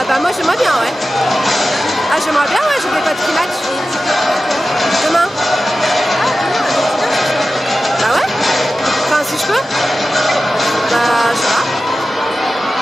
Euh, bah moi j'aimerais bien ouais. Ah j'aimerais bien ouais, je fais pas de petit match. Demain. Bah ouais. Enfin si je peux. Bah je sais pas.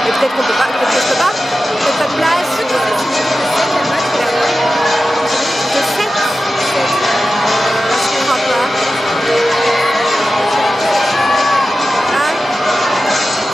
Et peut-être qu'on peut pas, peut-être que je peux pas. Peut-être pas de place.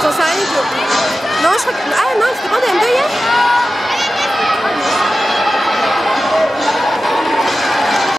Sans ça,